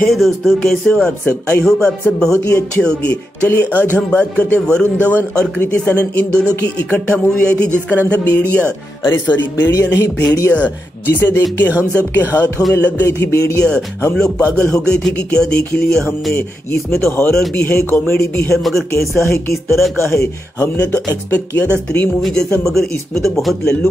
हे hey दोस्तों, कैसे हो आप सब? आई होप आप सब बहुत ही अच्छे होंगे। चलिए, आज हम बात करते हैं वरुण धवन और कृति सनन। इन दोनों की इकट्ठा मूवी आई थी, जिसका नाम था बेड़िया। अरे सॉरी बेड़िया नहीं, भेड़िया। जिसे देख के हम सब के हाथों में लग गई थी बेड़िया। हम लोग पागल हो गए थे कि क्या देख लिया हमने। इसमें तो हॉरर भी है कॉमेडी भी है, मगर कैसा है, किस तरह का है? हमने तो एक्सपेक्ट किया था स्त्री मूवी जैसा, मगर इसमें तो बहुत लल्लू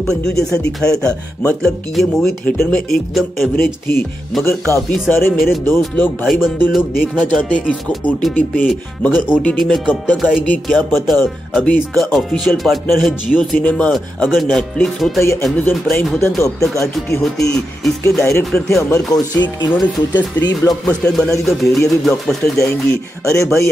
पंजू जैसा दिखाया था। मतलब की ये मूवी थिएटर में एकदम एवरेज थी। मगर काफ़ी सारे मेरे दोस्त लोग, भाई बंधु लोग देखना चाहते हैं इसको ओटीटी पे। मगर ओटीटी में कब तक आएगी, क्या पता? अभी इसका ऑफिशियल पार्टनर है जियो सिनेमा अगर नेटफ्लिक्स होता या अमेजोन प्राइम होता तो अब तक आ चुकी होती। इसके डायरेक्टर थे अमर कौशिक। इन्होंने सोचा स्त्री ब्लॉकबस्टर बना दी तो भेड़िया भी ब्लॉकबस्टर जाएँगी। अरे भाई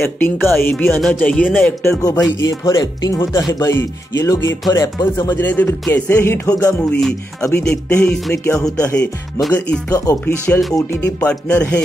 एक्टिंग का ए भी आना चाहिए ना एक्टर को। भाई ए फॉर एक्टिंग होता है भाई। ये लोग ए फॉर एप्पल समझ रहे थे, फिर कैसे हिट होगा मूवी अभी देखते हैं इसमें क्या होता है। मगर इसका ऑफिशियल ओ पार्टनर है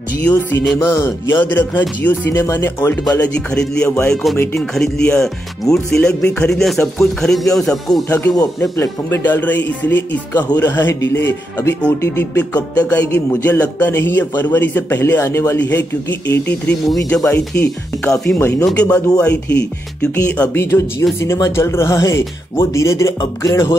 जियो सिनेमा याद रखना जियो सिनेमा ने ओल्ड बालाजी खरीद लिया वाईकॉम एटीन खरीद लिया वुड सिलेक्ट भी खरीद लिया, सब कुछ खरीद लिया और सबको उठा के वो अपने प्लेटफॉर्म पे डाल रहे इसलिए इसका हो रहा है डिले अभी ओटीटी पे कब तक आएगी, मुझे लगता नहीं है, फरवरी से पहले आने वाली है, क्योंकि 83 मूवी जब आई थी, काफ़ी महीनों के बाद वो आई थी, क्योंकि अभी जो जियो सिनेमा चल रहा है, वो धीरे धीरे अपग्रेड हो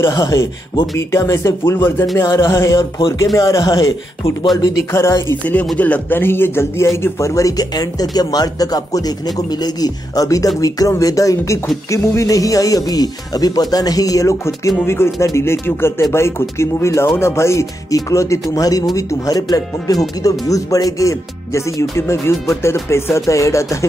रहा है, वो बीटा में से फुल वर्जन में आ रहा है और फोर में आ रहा है फुटबॉल भी दिखा रहा है, इसलिए मुझे लगता लगता नहीं ये जल्दी आएगी, फरवरी के एंड तक या मार्च तक आपको देखने को मिलेगी। अभी तक विक्रम वेदा इनकी खुद की मूवी नहीं आई अभी। अभी पता नहीं ये लोग खुद की मूवी को इतना डिले क्यों करते हैं भाई? खुद की मूवी लाओ ना भाई। इकलौती तुम्हारी मूवी तुम्हारे प्लेटफॉर्म पे होगी तो व्यूज़ बढ़ेंगे। जैसे YouTube में व्यूज़ बढ़ता है तो पैसा आता है ऐड आता है,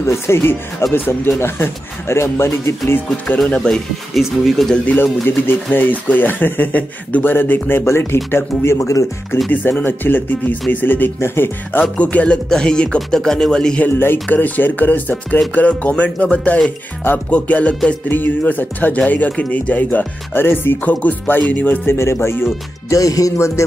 वैसे ही। अबे समझो ना। अरे अंबानी जी प्लीज़ कुछ करो ना भाई। इस मूवी को जल्दी लाओ, मुझे भी देखना है इसको यार। दोबारा देखना है। भले ठीक ठाक मूवी है, मगर कृति सनन अच्छी लगती थी, इसमें इसलिए देखना है। आपको क्या लगता है, ये कब तक आने वाली है? लाइक करो शेयर करो सब्सक्राइब करो कॉमेंट में बताए। आपको क्या लगता है, स्त्री यूनिवर्स अच्छा जाएगा कि नहीं जाएगा? अरे सीखो कुछ स्पाई यूनिवर्स से मेरे भाइयों। जय हिंद, वंदे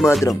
मातरम।